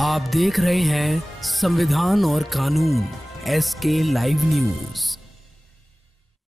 आप देख रहे हैं संविधान और कानून एस के लाइव न्यूज़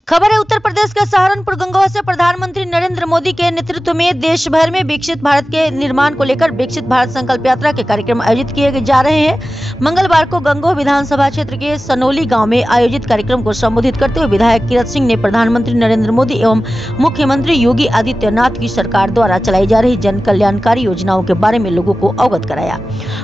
खबर है, उत्तर प्रदेश के सहारनपुर गंगवा से प्रधानमंत्री नरेंद्र मोदी के नेतृत्व में देश भर में विकसित भारत के निर्माण को लेकर विकसित भारत संकल्प यात्रा के कार्यक्रम आयोजित किए जा रहे हैं। मंगलवार को गंगोह विधानसभा क्षेत्र के सनोली गाँव में आयोजित कार्यक्रम को संबोधित करते हुए विधायक किरत सिंह ने प्रधानमंत्री नरेंद्र मोदी एवं मुख्यमंत्री योगी आदित्यनाथ की सरकार द्वारा चलाई जा रही जन कल्याणकारी योजनाओं के बारे में लोगों को अवगत कराया।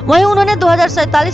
वही उन्होंने दो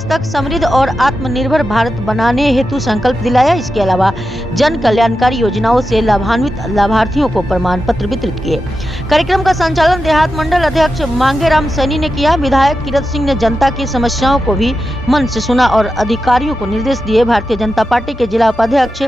तक समृद्ध और आत्मनिर्भर भारत बनाने हेतु संकल्प दिलाया। इसके अलावा जन कल्याणकारी सरकारी योजनाओं से लाभान्वित लाभार्थियों को प्रमाण पत्र वितरित किए। कार्यक्रम का संचालन देहात मंडल अध्यक्ष मांगेराम सैनी ने किया। विधायक किरत सिंह ने जनता की समस्याओं को भी मन से सुना और अधिकारियों को निर्देश दिए। भारतीय जनता पार्टी के जिला उपाध्यक्ष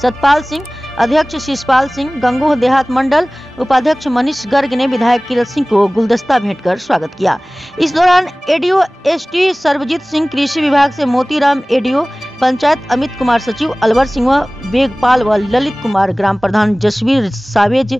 सतपाल सिंह, अध्यक्ष शिषपाल सिंह गंगोह देहात मंडल उपाध्यक्ष मनीष गर्ग ने विधायक किरत सिंह को गुलदस्ता भेंट कर स्वागत किया। इस दौरान एडीओ एसटी सर्वजीत सिंह, कृषि विभाग से मोतीराम एडीओ पंचायत अमित कुमार सचिव अलवर सिंह वेगपाल व ललित कुमार ग्राम प्रधान जसवीर सावेज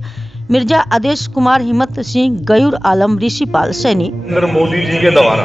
मिर्ज़ा आदेश कुमार हिम्मत सिंह गयूर आलम ऋषिपाल सैनी। नरेंद्र मोदी जी के द्वारा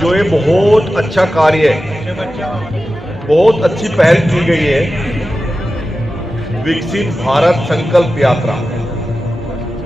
जो ये बहुत अच्छा कार्य है बहुत अच्छी पहल की गई है विकसित भारत संकल्प यात्रा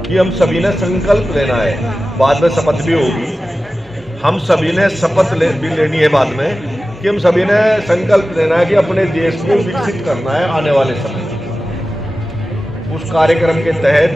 कि हम सभी ने संकल्प लेना है। बाद में शपथ भी होगी। हम सभी ने शपथ ले, भी लेनी है बाद में। कि हम सभी ने संकल्प लेना है कि अपने देश को विकसित करना है आने वाले समय उस कार्यक्रम के तहत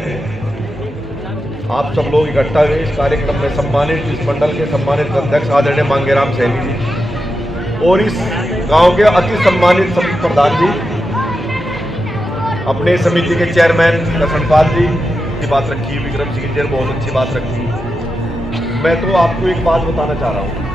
आप सब लोग इकट्ठा हुए इस कार्यक्रम में सम्मानित, इस मंडल के सम्मानित अध्यक्ष आदरणीय मांगेराम सैनी जी और इस गाँव के अति सम्मानित प्रधान जी, अपने समिति के चेयरमैन लखनपाल जी की बात रखी, विक्रम सिंह जी ने बहुत अच्छी बात रखी। मैं तो आपको एक बात बताना चाह रहा हूँ।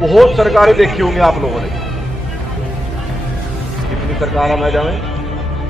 बहुत सरकारें देखी होंगी आप लोगों ने। कितनी सरकार मैं? जाए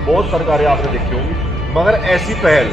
बहुत सरकारें आपने देखी होंगी। मगर ऐसी पहल,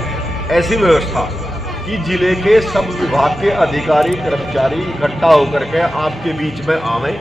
ऐसी व्यवस्था कि ज़िले के सब विभाग के अधिकारी, कर्मचारी इकट्ठा होकर के आपके बीच में आवे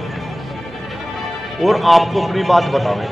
और आपको अपनी बात बतावें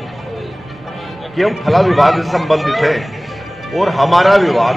कि हम फला विभाग से संबंधित हैं और हमारा विभाग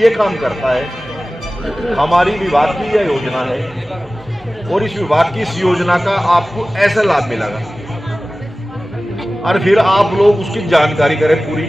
ये काम करता है। हमारी विभाग की यह योजना है और इस विभाग की इस योजना का आपको ऐसा लाभ मिलेगा और फिर आप लोग उसकी जानकारी करें पूरी।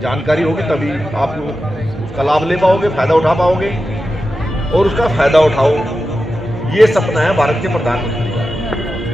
जानकारी होगी तभी आप लोग उसका लाभ ले पाओगे, फ़ायदा उठा पाओगे और उसका फ़ायदा उठाओ। ये सपना है भारत के प्रधानमंत्री का,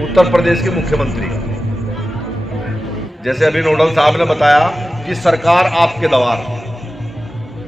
उत्तर प्रदेश के मुख्यमंत्री का। जैसे अभी नोडल साहब ने बताया कि सरकार आपके दवार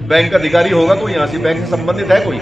बैंक अधिकारी होगा कोई यहाँ से बैंक से संबंधित है कोई?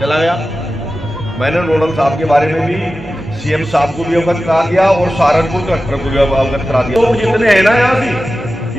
चला गया। मैंने नोडल साहब के बारे में भी, सीएम साहब को भी अवगत करा दिया और सहारनपुर कलेक्टर को भी अवगत करा दिया। लोग जितने हैं ना यहाँ भी,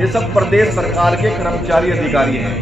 ये सब प्रदेश सरकार के कर्मचारी अधिकारी हैं।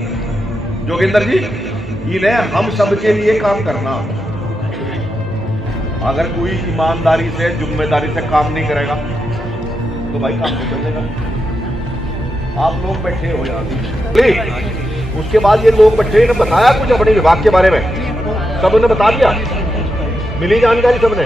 जोगिंदर जी, इन्हें हम सब के लिए काम करना। अगर कोई ईमानदारी से, ज़िम्मेदारी से काम नहीं करेगा तो भाई काम नहीं चलेगा आप लोग बैठे हो यहाँ उसके बाद ये लोग बैठे ने बताया कुछ अपने विभाग के बारे में? सब उन्हें बता दिया? मिली जानकारी सबने?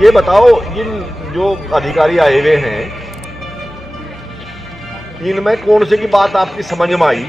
ये बताओ, इन जो अधिकारी आए हुए हैं, इनमें कौन से की बात आपकी समझ में आई?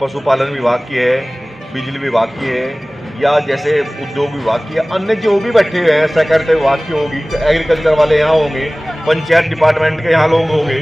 पशुपालन विभाग की है, बिजली विभाग की है, या जैसे उद्योग विभाग की अन्य जो भी बैठे हुए हैं सहकारिता विभाग की होगी एग्रीकल्चर वाले यहाँ होंगे, पंचायत डिपार्टमेंट के यहाँ लोग होंगे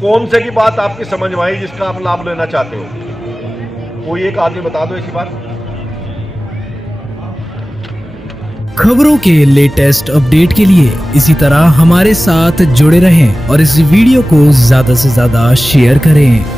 कौन से की बात आपकी समझ में आई जिसका आप लाभ लेना चाहते हो? कोई एक आदमी बता दो इसी बात। खबरों के लेटेस्ट अपडेट के लिए इसी तरह हमारे साथ जुड़े रहें और इस वीडियो को ज़्यादा से ज़्यादा शेयर करें।